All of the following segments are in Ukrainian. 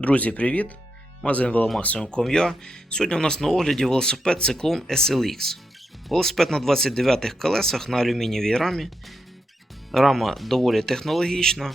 Друзі, привіт! Магазин Веломаксимум.com.ua Сьогодні у нас на огляді велосипед Циклон SLX. Велосипед на 29 колесах на алюмінієвій рамі. Рама доволі технологічна.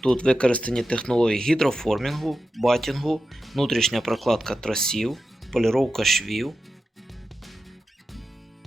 Тут використані технології гідроформінгу, батінгу, внутрішня прокладка тросів, поліровка швів.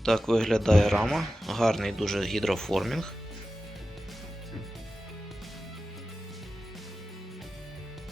Так виглядає рама. Гарний дуже гідроформінг.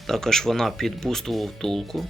Також вона під бустову втулку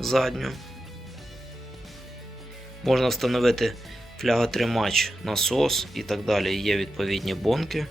задню. Можна встановити фляготримач, насос і так далі. Є відповідні бонки,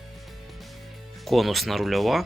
конусна рульова,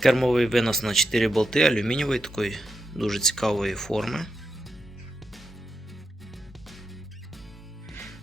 кермовий винос на 4 болти, алюмінієвий такої дуже цікавої форми.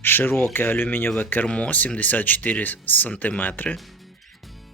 Широке алюмінієве кермо 74 см.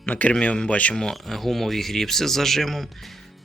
На кермі ми бачимо гумові гріпси з зажимом,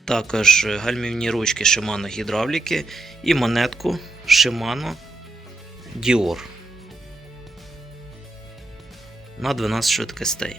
також гальмівні ручки Shimano гідравліки і монетку Shimano Dior на 12 швидкостей.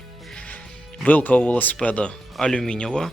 Вилка у велосипеда алюмінієва,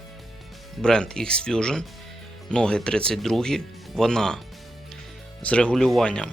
бренд X-Fusion, ноги 32, вона з регулюванням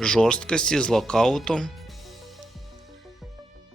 жорсткості, з локаутом.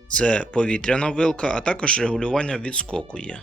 Це повітряна вилка, а також регулювання відскоку є.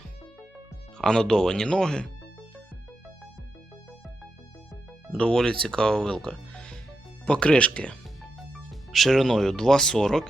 Анодовані ноги. Доволі цікава вилка. Покришки шириною 2,40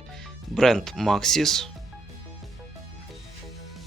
бренд Maxis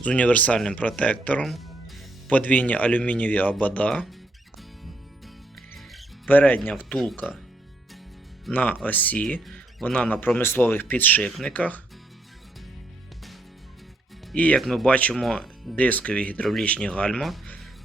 з універсальним протектором. Подвійні алюмінієві обода. Передня втулка на осі. Вона на промислових підшипниках. І, як ми бачимо, дискові гідравлічні гальма.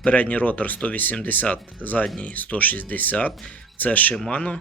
Передній ротор 180, задній 160. Це Shimano,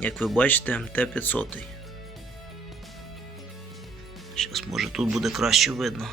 як ви бачите, МТ500. Зараз, може, тут буде краще видно.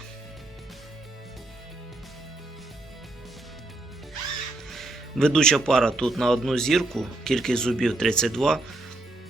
Ведуча пара тут на одну зірку, кількість зубів 32,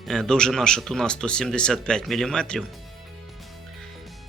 е, довжина шатуна 175 мм.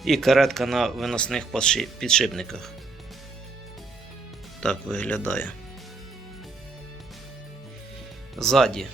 І каретка на виносних підшипниках. Так виглядає. Ззаді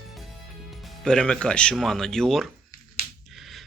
перемикач Shimano Dior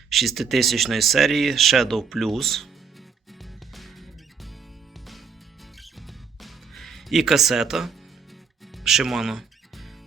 6000 серії Shadow Plus. І касета Shimano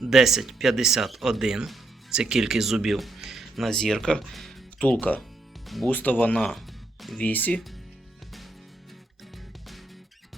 1051. Це кількість зубів на зірках. Втулка бустова на вісі.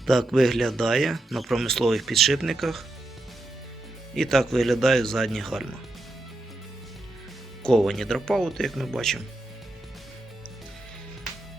Так виглядає на промислових підшипниках. І так виглядає задні гальма. Ковані дропаути, як ми бачимо.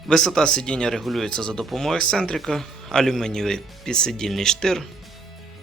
Висота сидіння регулюється за допомогою ексцентрика, алюмінієвий підсидільний штир,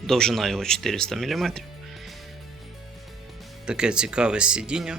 довжина його 400 мм. Таке цікаве сидіння.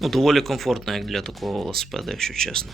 Ну, доволі комфортно, як для такого велосипеда, якщо чесно.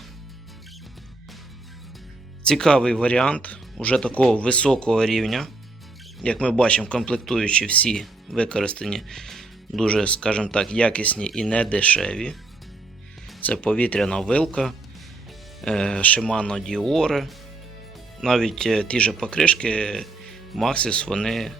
Цікавий варіант уже такого високого рівня. Як ми бачимо, комплектуючі всі використані дуже, скажімо так, якісні і не дешеві. Це повітряна вилка, е, Shimano Dior. Навіть е, ті же покришки Maxis вони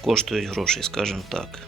коштують грошей, скажімо так.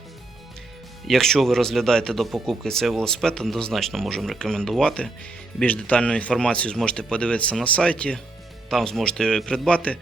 Якщо ви розглядаєте до покупки цей велосипед, однозначно можемо рекомендувати. Більш детальну інформацію зможете подивитися на сайті, там зможете його і придбати.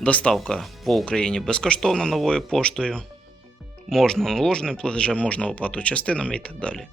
Доставка по Україні безкоштовна новою поштою. Можна наложеним платежем, можна оплату частинами і так далі.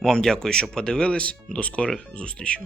Вам дякую, що подивились. До скорих зустрічей.